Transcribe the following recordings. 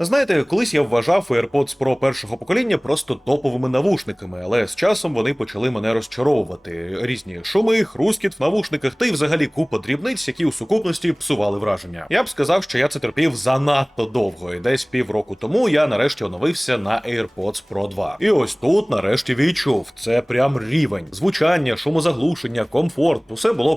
Знаєте, колись я вважав AirPods Pro першого покоління просто топовими навушниками, але з часом вони почали мене розчаровувати. Різні шуми, хрускіт в навушниках та й взагалі купа дрібниць, які у сукупності псували враження. Я б сказав, що я це терпів занадто довго, і десь півроку тому я нарешті оновився на AirPods Pro 2. І ось тут нарешті відчув. Це прям рівень. Звучання, шумозаглушення, комфорт, усе було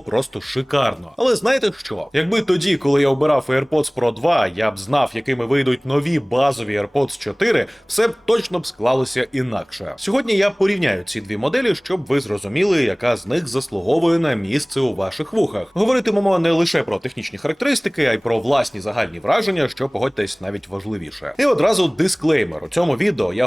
просто шикарно. Але знаєте що? Якби тоді, коли я обирав AirPods Pro 2, я б знав, якими вийдуть нові базові AirPods 4, все б точно б склалося інакше. Сьогодні я порівняю ці дві моделі, щоб ви зрозуміли, яка з них заслуговує на місце у ваших вухах. Говоритимемо не лише про технічні характеристики, а й про власні загальні враження, що погодьтесь навіть важливіше. І одразу дисклеймер. У цьому відео я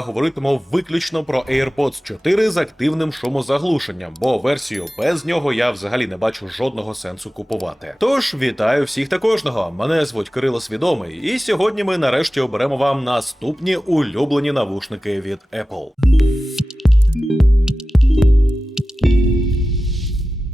говоритиму виключно про AirPods 4 з активним шумозаглушенням, бо версію без нього я взагалі не бачу жодного сенсу купувати. Тож вітаю всіх та кожного. Мене звуть Кирило Свідомий, і сьогодні ми нарешті оберемо вам наступні улюблені навушники від Apple.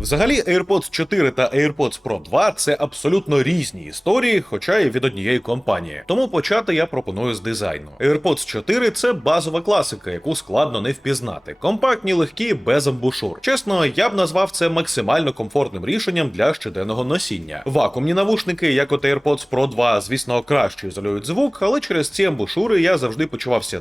Взагалі, AirPods 4 та AirPods Pro 2 це абсолютно різні історії, хоча й від однієї компанії. Тому почати я пропоную з дизайну. AirPods 4 це базова класика, яку складно не впізнати. Компактні, легкі, без амбушур. Чесно, я б назвав це максимально комфортним рішенням для щоденного носіння. Вакуумні навушники, як от AirPods Pro 2, звісно, краще ізолюють звук, але через ці амбушури я завжди почувався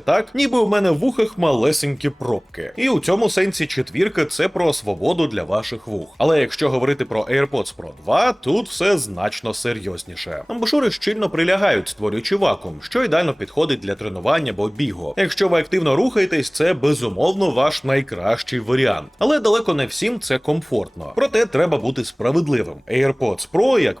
так, ніби у мене в вухах малесенькі пробки. І у цьому сенсі четвірка це про свободу для ваших вух. Але якщо говорити про AirPods Pro 2, тут все значно серйозніше. Амбушури щільно прилягають, створюючи вакуум, що ідеально підходить для тренування або бігу. Якщо ви активно рухаєтесь, це безумовно ваш найкращий варіант. Але далеко не всім це комфортно. Проте треба бути справедливим. AirPods Pro, як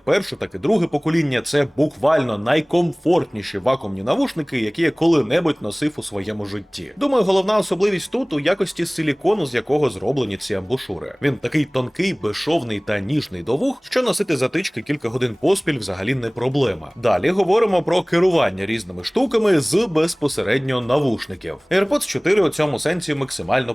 перше, так і друге покоління, це буквально найкомфортніші вакуумні навушники, які я коли-небудь носив у своєму житті. Думаю, головна особливість тут у якості силікону, з якого зроблені ці амбушури. Він такий тонкий, безшовний та ніжний до вух, що носити затички кілька годин поспіль взагалі не проблема. Далі говоримо про керування різними штуками з безпосередньо навушників. AirPods 4 у цьому сенсі максимально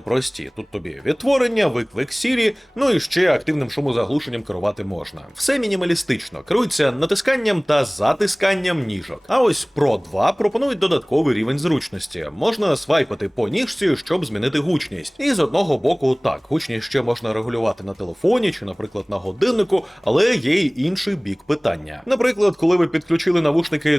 прості. Тут тобі відтворення, виклик Siri, ну і ще активним шумозаглушенням керувати можна. Все мінімалістично, керується натисканням та затисканням ніжок. А ось Pro 2 пропонують додатковий рівень зручності. Можна свайпати по ніжці, щоб змінити гучність. І з одного боку, так, гучність ще можна регулювати на телефоні чи, наприклад, на годиннику, але є й інший бік питання. Наприклад, коли ви підключили навушники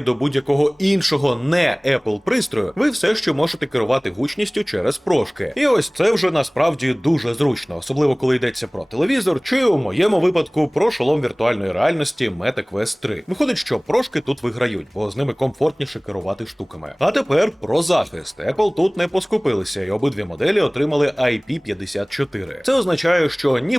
до будь-якого іншого не Apple пристрою, ви все ще можете керувати гучністю через прошки. І ось це вже насправді дуже зручно, особливо коли йдеться про телевізор, чи у моєму випадку про шолом віртуальної реальності Meta Quest 3. Виходить, що прошки тут виграють, бо з ними комфортніше керувати штуками. А тепер про захист. Apple тут не поскупилися, і обидві моделі отримали IP54. Це означає, що ні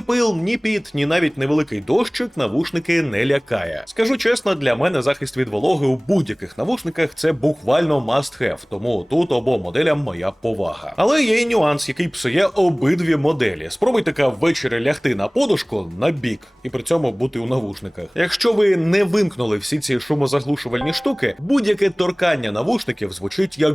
пил, ні піт, ні навіть невеликий дощик навушники не лякає. Скажу чесно, для мене захист від вологи у будь-яких навушниках це буквально must have, тому тут обом моделям моя повага. Але є й нюанс, який псує обидві моделі. Спробуйте-ка ввечері лягти на подушку на бік і при цьому бути у навушниках. Якщо ви не вимкнули всі ці шумозаглушувальні штуки, будь-яке торкання навушників звучить як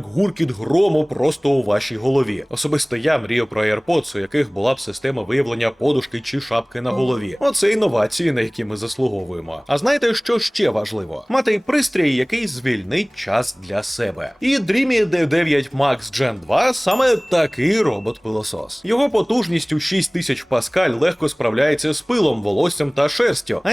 гуркіт грому просто у вашій голові. Особисто я мрію про AirPods, у яких була б система виявлення подушки чи шапки на голові. Оце інновації, на які ми заслуговуємо. А знаєте, що ще важливо? Мати пристрій, який звільнить час для себе. І Dreamy D9 Max Gen 2 саме такий робот-пилосос. Його потужність у 6000 паскаль легко справляється з пилом, волоссям та шерстю, а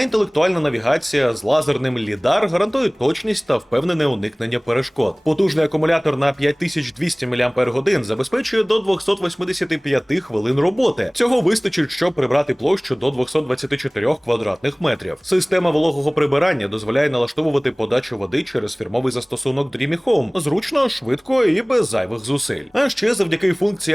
інтелектуальна навігація з лазерним лідар гарантує точність та впевнене уникнення перешкод. Потужний акумулятор на 5200 мАч забезпечує до 285 хвилин роботи. Цього вистачить, щоб прибрати площу до 224 квадратних метрів. Система вологого прибирання дозволяє налаштовувати подачу води через фірмовий застосунок Dreamy Home. Зручно, швидко і без зайвих зусиль. А ще завдяки функції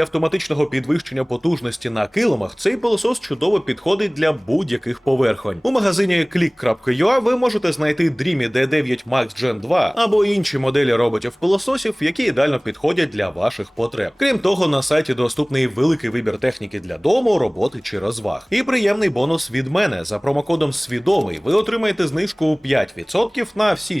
автоматичного підвищення потужності на килимах цей пилосос чудово підходить для будь-яких поверхонь. У магазині click.ua ви можете знайти Dreamy D9 Max Gen 2 або інші моделі роботів-пилососів, які ідеально підходять для ваших потреб. Крім того, на сайті доступний великий вибір техніки для дому, роботи чи розваг. І приємний бонус від мене за промокодом Свідомий ви отримаєте знижку у 5% на всі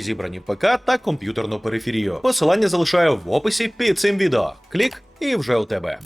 зібрані ПК та комп'ютерну периферію. Посилання залишаю в описі під цим відео. Клік і вже у тебе.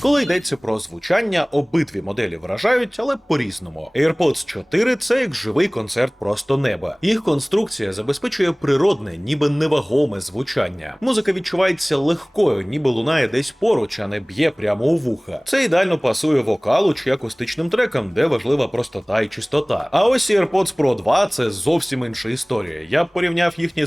Коли йдеться про звучання, обидві моделі вражають, але по-різному. AirPods 4 це як живий концерт просто неба. Їх конструкція забезпечує природне, ніби невагоме звучання. Музика відчувається легкою, ніби лунає десь поруч, а не б'є прямо у вуха. Це ідеально пасує вокалу чи акустичним трекам, де важлива простота і чистота. А ось AirPods Pro 2 це зовсім інша історія. Я б порівняв їхнє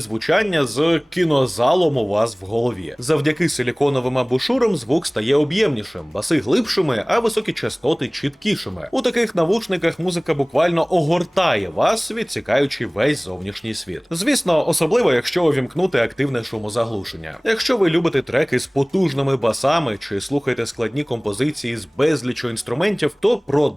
звучання з кінозалом у вас в голові. Завдяки силіконовим абушурам звук стає об'ємнішим, баси глибшими, а високі частоти чіткішими. У таких навушниках музика буквально огортає вас, відсікаючи весь зовнішній світ. Звісно, особливо якщо увімкнути активне шумозаглушення. Якщо ви любите треки з потужними басами чи слухаєте складні композиції з безлічу інструментів, то Pro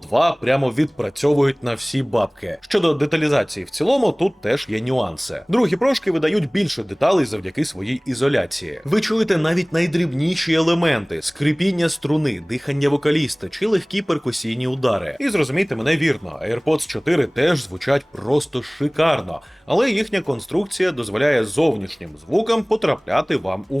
2 прямо відпрацьовують на всі бабки. Щодо деталізації в цілому, тут теж є нюанси. Другі прошки видають більше деталей завдяки своїй ізоляції. Ви чуєте навіть найдрібніші елементи: скрипіння струни, дихання вокаліста чи легкі перкусійні удари. І зрозумійте мене вірно, AirPods 4 теж звучать просто шикарно, але їхня конструкція дозволяє зовнішнім звукам потрапляти вам у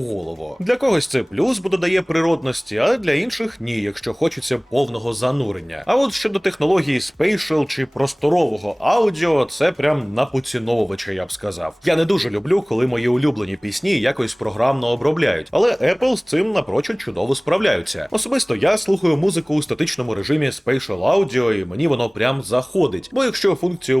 голову. Для когось це плюс, бо додає природності, а для інших ні, якщо хочеться повного занурення. А от щодо технології Spatial чи просторового аудіо, це прям на поціновувача, я б сказав. Я не дуже люблю, коли мої улюблені пісні якось програмно обробляють, але Apple з цим напрочуд чудово справляються. Особисто я слухаю музику у статичному режимі Spatial Audio, і мені воно прям заходить. Бо якщо функцію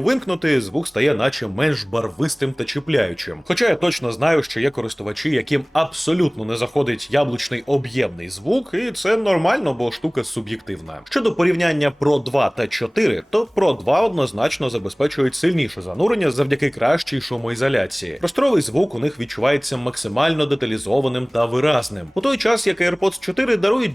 вимкнути, звук стає наче менш барвистим та чіпляючим. Хоча я точно знаю, що є користувачі, яким абсолютно не заходить яблучний об'ємний звук, і це нормально, бо штука суб'єктивна. Щодо порівняння Pro 2 та 4, то Pro 2 однозначно забезпечують сильніше занурення завдяки кращій шумоізоляції. Просторовий звук у них відчувається максимально деталізованим та виразним. У той час як AirPods 4 дарують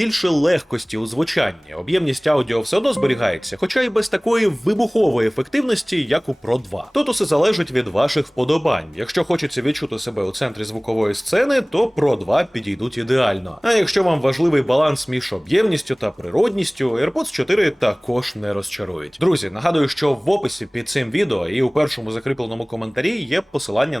більше легкості у звучанні. Об'ємність аудіо все одно зберігається, хоча й без такої вибухової ефективності, як у Pro 2. Тут усе залежить від ваших вподобань. Якщо хочеться відчути себе у центрі звукової сцени, то Pro 2 підійдуть ідеально. А якщо вам важливий баланс між об'ємністю та природністю, AirPods 4 також не розчарують. Друзі, нагадую, що в описі під цим відео і у першому закріпленому коментарі є посилання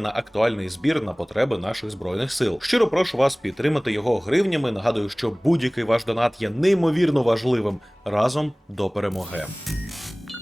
на актуальний збір на потреби наших збройних сил. Щиро прошу вас підтримати його гривнями. Нагадую, що будь-який ваш донат є неймовірно важливим разом до перемоги.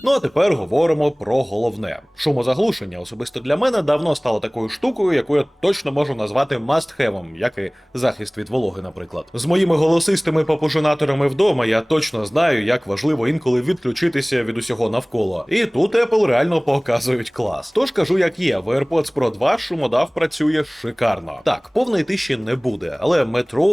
Ну а тепер говоримо про головне. Шумозаглушення особисто для мене давно стало такою штукою, яку я точно можу назвати must-have, як і захист від вологи, наприклад. З моїми голосистими попужинаторами вдома я точно знаю, як важливо інколи відключитися від усього навколо. І тут Apple реально показують клас. Тож кажу, як є, в AirPods Pro 2 шумодав працює шикарно. Так, повної тиші не буде, але метро,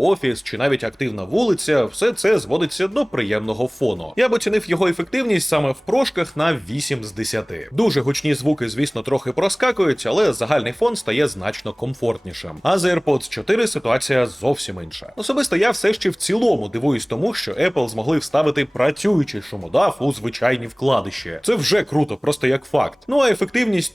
офіс чи навіть активна вулиця, все це зводиться до приємного фону. Я б оцінив його ефективність саме в прошках на 8 з 10. Дуже гучні звуки, звісно, трохи проскакують, але загальний фон стає значно комфортнішим. А з AirPods 4 ситуація зовсім інша. Особисто я все ще в цілому дивуюсь тому, що Apple змогли вставити працюючий шумодав у звичайні вкладиші. Це вже круто, просто як факт. Ну а ефективність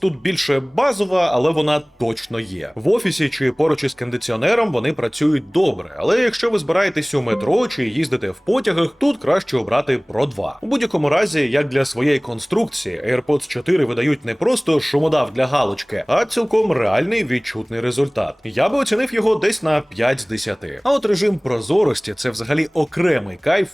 тут більше базова, але вона точно є. В офісі чи поруч із кондиціонером вони працюють добре. Але якщо ви збираєтесь у метро чи їздите в потягах, тут краще обрати Pro 2. У будь-якому разі, як для своєї конструкції, AirPods 4 видають не просто шумодав для галочки, а цілком реальний відчутний результат. Я би оцінив його десь на 5 з 10. А от режим прозорості це взагалі окремий кайф,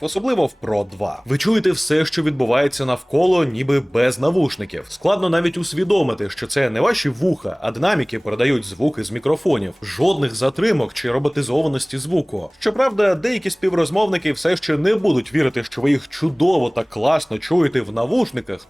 особливо в Pro 2. Ви чуєте все, що відбувається навколо, ніби без навушників. Складно навіть усвідомити, що це не ваші вуха, а динаміки передають звуки з мікрофонів, жодних затримок чи роботизованості звуку. Щоправда, деякі співрозмовники все ще не будуть вірити, що ви їх чудово та класно чуєте в навушниках,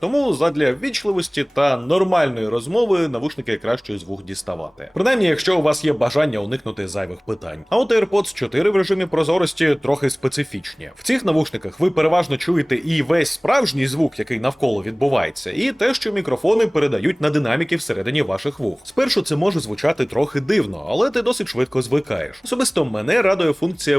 тому задля вічливості та нормальної розмови навушники краще звук діставати. Принаймні, якщо у вас є бажання уникнути зайвих питань. А от AirPods 4 в режимі прозорості трохи специфічні. В цих навушниках ви переважно чуєте і весь справжній звук, який навколо відбувається, і те, що мікрофони передають на динаміки всередині ваших вух. Спершу це може звучати трохи дивно, але ти досить швидко звикаєш. Особисто мене радує функція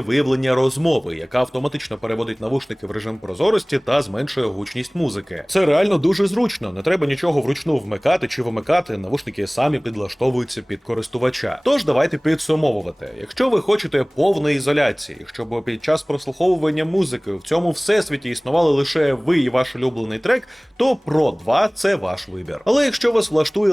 виявлення розмови, яка автоматично переводить навушники в режим прозорості та зменшує гучність музики. Це реально дуже зручно, не треба нічого вручну вмикати чи вимикати. Навушники самі підлаштовуються під користувача. Тож давайте підсумовувати. Якщо ви хочете повної ізоляції, щоб під час прослуховування музики в цьому всесвіті існували лише ви і ваш улюблений трек, то Pro 2 це ваш вибір. Але якщо вас влаштує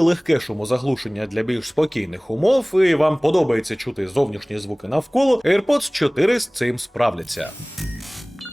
легке шумозаглушення для більш спокійних умов, і вам подобається чути зовнішні звуки навколо, AirPods 4 з цим справляться.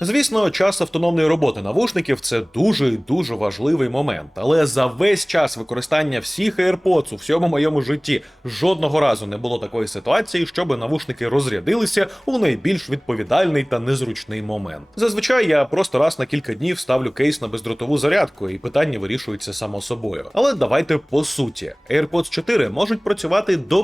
Звісно, час автономної роботи навушників це дуже дуже важливий момент, але за весь час використання всіх AirPods у всьому моєму житті жодного разу не було такої ситуації, щоб навушники розрядилися у найбільш відповідальний та незручний момент. Зазвичай я просто раз на кілька днів ставлю кейс на бездротову зарядку, і питання вирішується само собою. Але давайте по суті. AirPods 4 можуть працювати до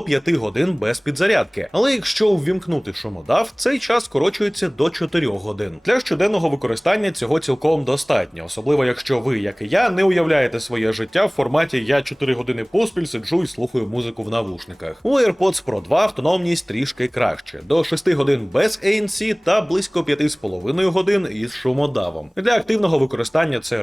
5 годин без підзарядки, але якщо увімкнути шумодав, цей час скорочується до 4 годин. Для щоденного використання цього цілком достатньо, особливо якщо ви, як і я, не уявляєте своє життя в форматі я 4 години поспіль сиджу і слухаю музику в навушниках. У AirPods Pro 2 автономність трішки краще до 6 годин без ANC та близько 5,5 годин із шумодавом. Для активного використання це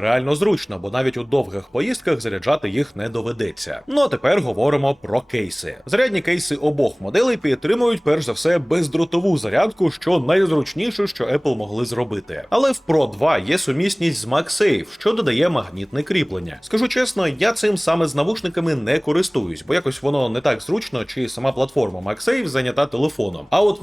реально зручно, бо навіть у довгих поїздках заряджати їх не доведеться. Ну а тепер говоримо про кейси. Зарядні кейси обох моделей підтримують перш за все бездротову зарядку, що найзручніше, що Apple могли зробити. Але в Pro 2 є сумісність з MagSafe, що додає магнітне кріплення. Скажу чесно, я цим саме з навушниками не користуюсь, бо якось воно не так зручно, чи сама платформа MagSafe зайнята телефоном. А от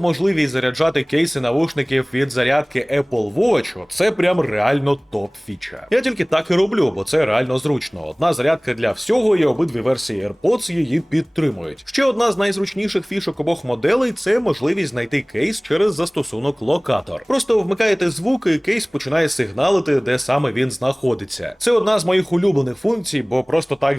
можливість заряджати кейси навушників від зарядки Apple Watch це прям реально топ фіча. Я тільки так і роблю, бо це реально зручно. Одна зарядка для всього, і обидві версії AirPods її підтримують. Ще одна з найзручніших фішок обох моделей це можливість знайти кейс через застосунок локатор. Просто вмикаєте звук, і кейс починає сигналити, де саме він знаходиться. Це одна з моїх улюблених функцій, бо просто так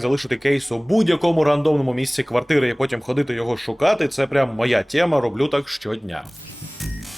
залишити кейс у будь-якому рандомному місці квартири і потім ходити його шукати. Це прям моя тема. Роблю так щодня.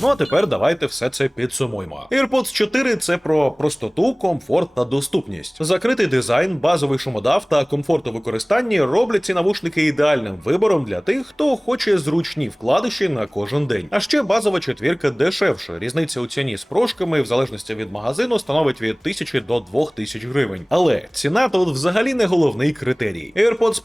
Ну а тепер давайте все це підсумуємо. AirPods 4 це про простоту, комфорт та доступність. Закритий дизайн, базовий шумодав та комфорт у використанні роблять ці навушники ідеальним вибором для тих, хто хоче зручні вкладиші на кожен день. А ще базова четвірка дешевша. Різниця у ціні з прошками, в залежності від магазину, становить від 1000 до 2000 гривень. Але ціна тут взагалі не головний критерій. AirPods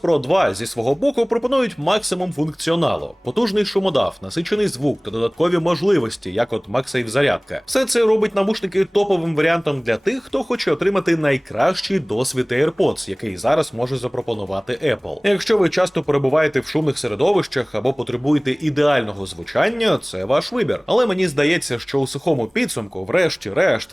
Pro 2 зі свого боку пропонують максимум функціоналу, потужний шумодав, насичений звук та додаткові можливості, як от MagSafe зарядка. Все це робить навушники топовим варіантом для тих, хто хоче отримати найкращий досвід AirPods, який зараз може запропонувати Apple. Якщо ви часто перебуваєте в шумних середовищах або потребуєте ідеального звучання, це ваш вибір. Але мені здається, що у сухому підсумку, врешті-решт,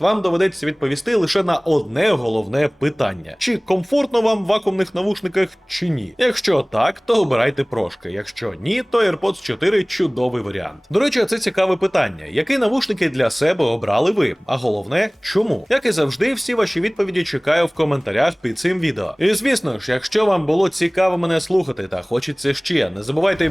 вам доведеться відповісти лише на одне головне питання: чи комфортно вам в вакуумних навушниках, чи ні. Якщо так, то обирайте прошки. Якщо ні, то AirPods 4 чудовий варіант. До речі, це цікаве питання. Які навушники для себе обрали ви? А головне, чому? Як і завжди, всі ваші відповіді чекаю в коментарях під цим відео. І звісно ж, якщо вам було цікаво мене слухати та хочеться ще, не забувайте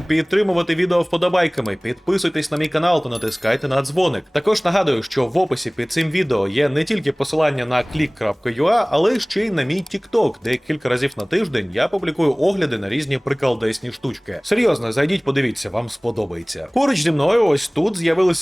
підтримувати відео вподобайками, підписуйтесь на мій канал та натискайте на дзвоник. Також нагадую, що в описі під цим відео є не тільки посилання на click.ua, але ще й на мій TikTok, де кілька разів на тиждень я публікую огляди на різні приколдесні штучки. Серйозно, зайдіть, подивіться, вам сподобається. Поруч зі мною ось тут з'явилися